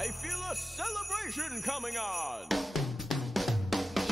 I feel a celebration coming on.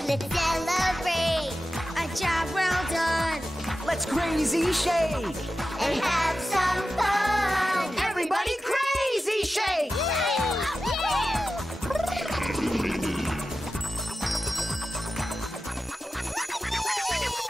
Let's celebrate a job well done Let's crazy shake. and have some fun. Everybody crazy shake.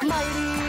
Mighty